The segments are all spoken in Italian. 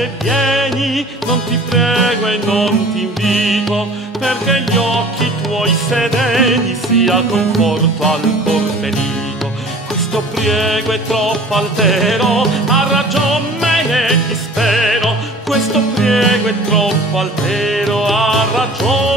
che vieni, non ti prego e non ti invito, perché gli occhi tuoi sereni sia conforto al cor ferito. Questo priego è troppo altero, ha ragion me ne dispero, questo priego è troppo altero, ha ragion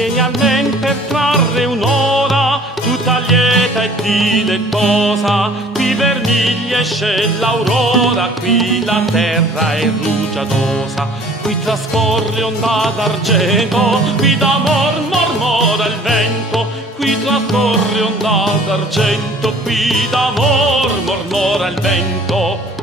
Vieni almen per trarre un'ora tutta lieta e dilettosa. Qui vermiglia esce l'aurora, qui la terra è rugiadosa. Qui trascorre onda d'argento, qui d'amor mormora il vento. Qui trascorre onda d'argento, qui d'amor mormora il vento.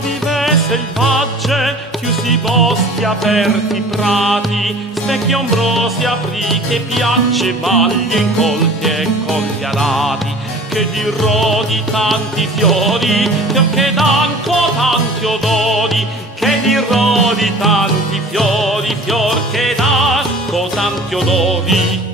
di vive selvagge, chiusi boschi, aperti prati, specchi ombrosi, apriche, piacce, bagli incolti e cogli alati, che dirò di tanti fiori, che danco tanti odori, che dirò di tanti fiori, fior che danco tanti odori.